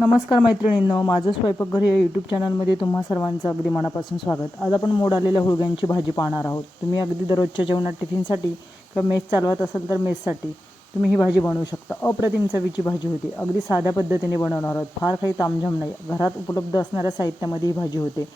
नमस्कार मैत्रिणींनो माझं स्वयंपाकघर या यूट्यूब चॅनलमध्ये तुम्हा सर्वांचं अगदी मनापासून स्वागत. आज आपण मोड आलेल्या हुळग्यांची भाजी पाहणार आहोत. तुम्ही अगदी दररोजच्या जेवणात टिफिनसाठी किंवा मेस चालवत असाल तर मेससाठी तुम्ही ही भाजी बनवू शकता. अप्रतिम चवीची भाजी होती. अगदी साध्या पद्धतीने बनवणार आहोत. फार काही तामझाम नाही. घरात उपलब्ध असणाऱ्या साहित्यामध्ये ही भाजी होते.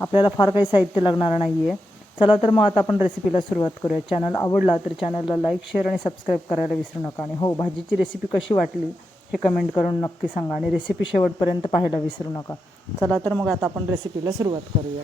आपल्याला फार काही साहित्य लागणार नाही आहे चला तर मग आता आपण रेसिपीला सुरुवात करूया. चॅनल आवडला तर चॅनलला लाईक शेअर आणि सबस्क्राईब करायला विसरू नका. आणि हो भाजीची रेसिपी कशी वाटली? हे कमेंट करून नक्की सांगा आणि रेसिपी शेवटपर्यंत पाहायला विसरू नका. चला तर मग आता आपण रेसिपीला सुरुवात करूया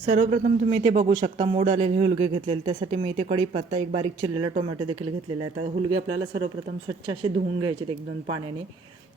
सर्वप्रथम तुम्ही इथे बघू शकता मोड आलेले हुलगे घेतलेले. त्यासाठी मी इथे कढीपत्ता एक बारीक चिरलेला टोमॅटो देखील घेतलेला आहे. आता हुलगे आपल्याला सर्वप्रथम स्वच्छ असे धुवून घ्यायचे आहेत एक दोन पाण्याने.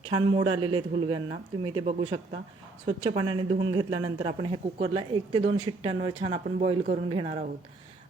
छान मोड आलेले आहेत हुलग्यांना. तुम्ही इथे बघू शकता स्वच्छ पाण्याने धुवून घेतल्यानंतर आपण ह्या कुकरला एक ते दोन शिट्ट्यांवर छान आपण बॉईल करून घेणार आहोत.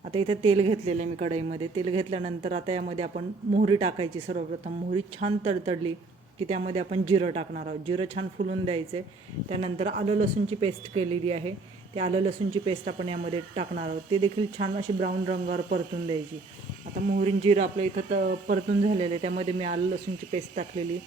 आता इथे तेल घेतलेलं आहे मी कढईमध्ये. तेल घेतल्यानंतर आता यामध्ये आपण मोहरी टाकायची सर्वप्रथम. मोहरी छान तडतडली की त्यामध्ये आपण जिरं टाकणार आहोत. जिरं छान फुलून द्यायचे. त्यानंतर आलं लसूणची पेस्ट केलेली आहे. ते आलं लसूणची पेस्ट आपण यामध्ये टाकणार आहोत. ते देखील छान अशी ब्राऊन रंगावर परतून द्यायची. आता मोहरीन जिरं आपलं इथं तर परतून झालेलं आहे. त्यामध्ये मी आलं लसूणची पेस्ट टाकलेली.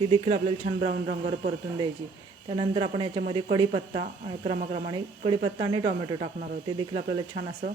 ती देखील आपल्याला छान ब्राऊन रंगावर परतून द्यायची. त्यानंतर आपण याच्यामध्ये कढीपत्ता क्रमाक्रमाने कढीपत्ता आणि टोमॅटो टाकणार आहोत. ते देखील आपल्याला छान असं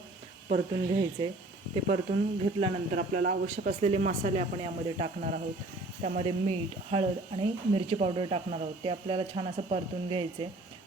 परतून घ्यायचे. ते परतून घेतल्यानंतर आपल्याला आवश्यक असलेले मसाले आपण यामध्ये टाकणार आहोत. त्यामध्ये मीठ हळद आणि मिरची पावडर टाकणार आहोत. ते आपल्याला छान असं परतून घ्यायचे.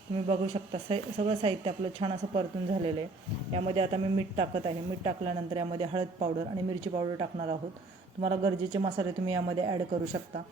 तुम्ही बघू शकता सा सगळं साहित्य आपलं छान असं परतून झालेलं आहे. यामध्ये आता मी मीठ टाकत आहे. मीठ टाकल्यानंतर यामध्ये हळद पावडर आणि मिरची पावडर टाकणार आहोत. तुम्हाला गरजेचे मसाले तुम्ही यामध्ये ॲड करू शकता.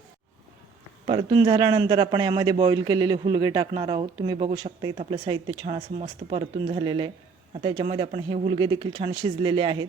परतून झाल्यानंतर आपण यामध्ये बॉईल केलेले हुलगे टाकणार आहोत. तुम्ही बघू शकता इथं आपलं साहित्य छान असं मस्त परतून झालेलं आहे. आता याच्यामध्ये आपण हे हुलगे देखील छान शिजलेले आहेत.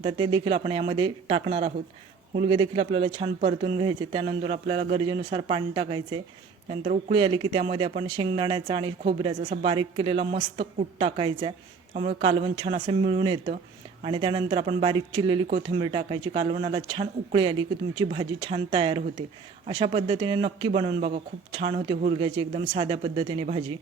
आता ते देखील आपण यामध्ये टाकणार आहोत. हुलगे देखील आपल्याला छान परतून घ्यायचे. त्यानंतर आपल्याला गरजेनुसार पाणी टाकायचे. नंतर उकळी आली की त्यामध्ये आपण शेंगदाण्याचा आणि खोबऱ्याचा असा बारीक केलेला मस्त कूट टाकायचा आहे. त्यामुळे कालवण छान असं मिळून येतं. आणि त्यानंतर आपण बारीक चिरलेली कोथिंबीर टाकायची. कालवणाला छान उकळी आली की तुमची भाजी छान तयार होते. अशा पद्धतीने नक्की बनवून बघा. खूप छान होते हुलग्याची एकदम साध्या पद्धतीने भाजी.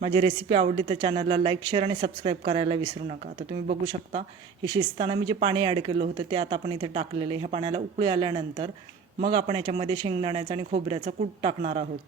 माझी रेसिपी आवडली तर चॅनलला लाईक शेअर आणि सबस्क्राईब करायला विसरू नका. आता तुम्ही बघू शकता हे शिजताना मी जे पाणी ॲड केलं होतं ते आता आपण इथे टाकलेलं आहे. ह्या पाण्याला उकळी आल्यानंतर मग आपण याच्यामध्ये शेंगदाण्याचा आणि खोबऱ्याचा कूट टाकणार आहोत.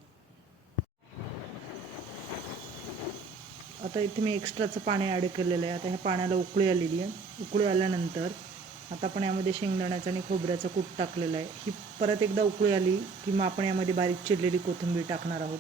आता इथे मी एक्स्ट्राचं पाणी ॲड केलेलं आहे. आता ह्या पाण्याला उकळी आलेली आहे. उकळी आल्यानंतर आता आपण यामध्ये शेंगदाण्याचं आणि खोबऱ्याचं कूट टाकलेलं आहे. ही परत एकदा उकळी आली की मग आपण यामध्ये बारीक चिरलेली कोथिंबीर टाकणार आहोत.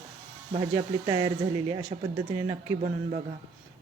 भाजी आपली तयार झालेली आहे. अशा पद्धतीने नक्की बनवून बघा.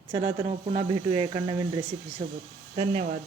चला तर मग पुन्हा भेटूया एका नवीन रेसिपीसोबत धन्यवाद.